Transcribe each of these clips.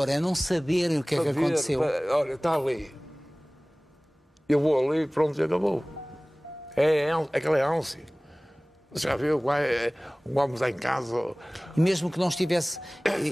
é não saberem o que é que aconteceu. para- olha, está ali. Eu vou ali e pronto, já acabou. É, é aquela é ânsia. Já viu? é, Um homem está em casa. E mesmo que não estivesse.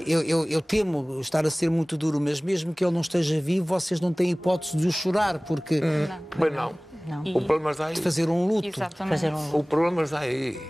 Eu, eu, eu temo estar a ser muito duro, mas mesmo que ele não esteja vivo, vocês não têm hipótese de o chorar, porque Mas não. Não. O problema está aí. de fazer um luto Exatamente. Fazer um... O problema está aí.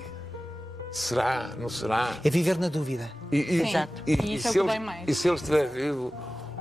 Será? Não será? é viver na dúvida. E, e- Exato. E, E isso é o se que ele, dói mais. e se ele estiver vivo,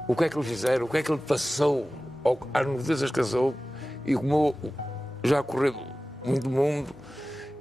o que é que lhe fizeram? O que é que ele passou ao, às nudezas que casou? E como já correu muito mundo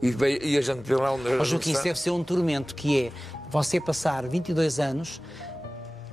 e, veio, e a gente vê lá onde Ó, Joaquim, isso deve ser um tormento, que é você passar 22 anos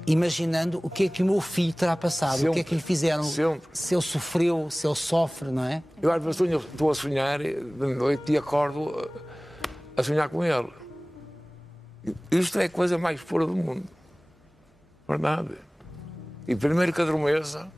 imaginando o que é que o meu filho terá passado, o que é Sempre. que lhe fizeram, Sempre. se ele sofreu, se ele sofre, não é? Eu às vezes sonho- estou a sonhar de noite e acordo a sonhar com ele. Isto é a coisa mais pura do mundo. Verdade. E primeiro que adormeça.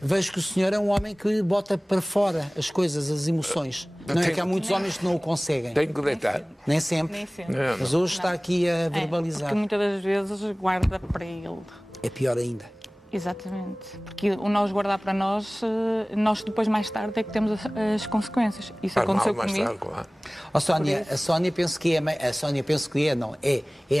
Vejo que o senhor é um homem que bota para fora as coisas, as emoções. Não é que há muitos homens que não o conseguem. Tenho que deitar. Nem sempre. Nem sempre. Mas não. hoje está aqui a É, verbalizar. porque muitas das vezes guarda para ele. É pior ainda. Exatamente. Porque o nós guardar para nós, eh, nós depois mais tarde é que temos as, as consequências. Isso Faz mal aconteceu mais comigo. tarde, claro. Ó, Sónia, a Sónia penso que é a mãe, a Sónia penso que é, não, é, é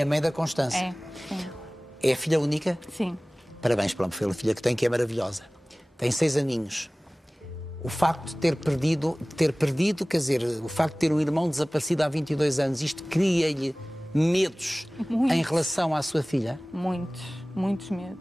a mãe da Constância. É, sim. É a filha única? Sim. Parabéns pela pela filha que tem, que é maravilhosa. Tem seis aninhos. O facto de ter perdido, de ter perdido, quer dizer, o facto de ter um irmão desaparecido há 22 anos, isto cria-lhe medos Muitos. em relação à sua filha? Muitos, muitos medos.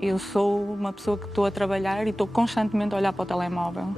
Eu sou uma pessoa que estou a trabalhar e estou constantemente a olhar para o telemóvel.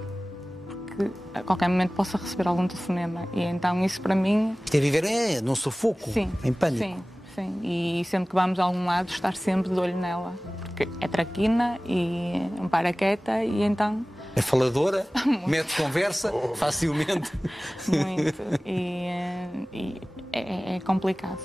Porque a qualquer momento possa receber algum telefonema. E então isso para mim, Isto é viver é, num sufoco, sim. em pânico. Sim, sim. E sempre que vamos a algum lado, estar sempre de olho nela. Porque é traquina e um paraqueta e então É faladora, mete conversa facilmente. muito. e eh, e é, é complicado.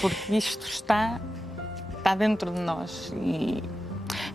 Porque isto está, está dentro de nós. E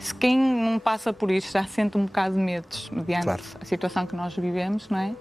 se quem não passa por isto já sente um bocado de medos, mediante Claro. a situação que nós vivemos, não é?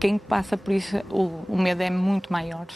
Quem passa por isso, o, o medo é muito maior.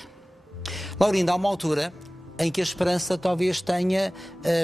Laurinda, há uma altura em que a esperança talvez tenha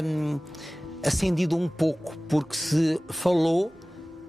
hum, acendido um pouco, porque se falou,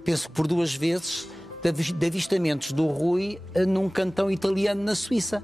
penso que por duas vezes, de avi- de avistamentos do Rui num cantão italiano na Suíça.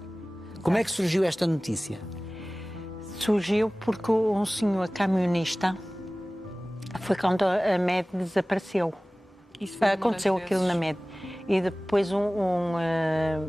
Como é que surgiu esta notícia? Surgiu porque um senhor camionista foi quando a MED desapareceu. Aconteceu aquilo vezes. na MED. E depois um, um, eh,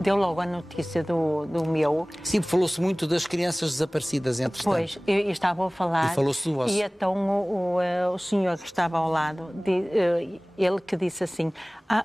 deu logo a notícia do, do meu. Sim, falou-se muito das crianças desaparecidas, entretanto. Pois, eu, eu estava a falar. E falou-se do vosso. E então o, o, eh, o senhor que estava ao lado, di- eh, ele que disse assim: ah,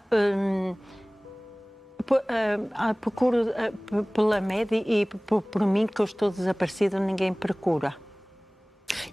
po- ah, procuro pela média e por, por mim que eu estou desaparecido, ninguém procura.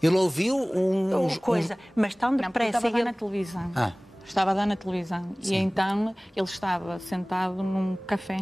Ele ouviu um. Uma coisa, mas tão Não, depressa. estava a dar ele- na televisão. Ah. Estava a dar na televisão. E então ele estava sentado num café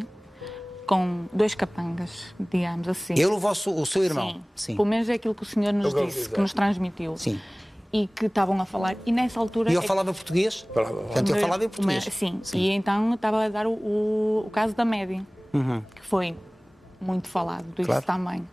com dois capangas, digamos assim. Ele, o, vosso, o seu irmão? Sim. Sim. Pelo menos é aquilo que o senhor nos Eu disse, que nos transmitiu. Sim. E que estavam a falar. E nessa altura. E é ele que- falava português? Falava. Portanto, ele falava em português. Uma- sim. e então estava a dar o, o, o caso da média, que foi muito falado, do Claro. também.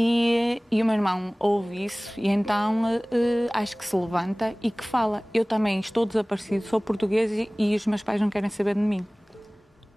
E, e o meu irmão ouve isso e então eh, acho que se levanta e que fala: Eu também estou desaparecido, sou português e, e os meus pais não querem saber de mim.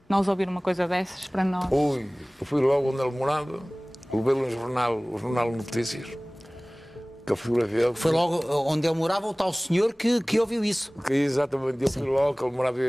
Nós ouvir uma coisa dessas para nós. Ui, eu fui logo onde ele morava, levei-lo no jornal, o jornal Notícias, que a fotografia Foi logo onde ele morava o tal senhor que, que ouviu isso. Que exatamente, eu fui logo, que ele morava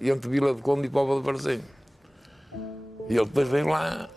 entre Vila de Conde e Póvoa de Varzim. E ele depois veio lá,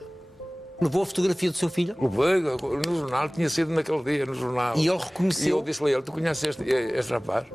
Levou a fotografia do seu filho. levei, no jornal, tinha sido naquele dia, no jornal. E ele reconheceu? E eu disse-lhe a ele, tu conheces este, este rapaz?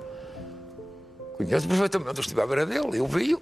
Conheço perfeitamente, eu estive à beira dele, eu vi-o.